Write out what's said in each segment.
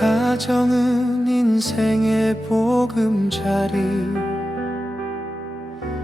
가정은 인생의 보금자리.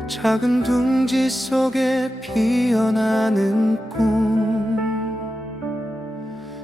작은 둥지 속에 피어나는 꿈.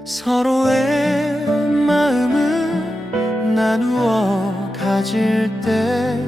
서로의 마음을 나누어 가질 때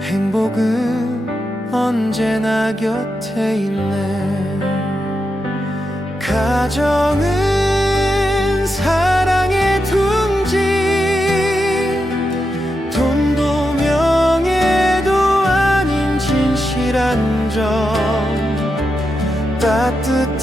행복은 언제나 곁에 있네. 가정은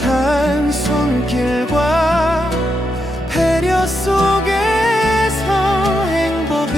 따뜻한 손길과 배려 속에서 행복은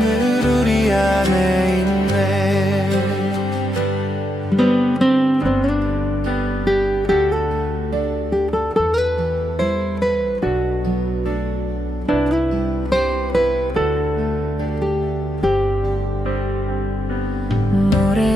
늘 우리 안에 있네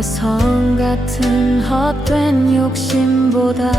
성 같은 헛된 욕심보다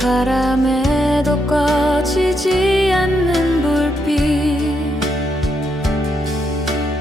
바람에도 꺼지지 않는 불빛.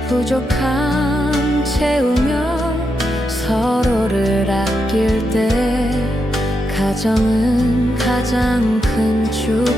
부족함 채우며 서로를 아낄 때 가정은 가장 큰축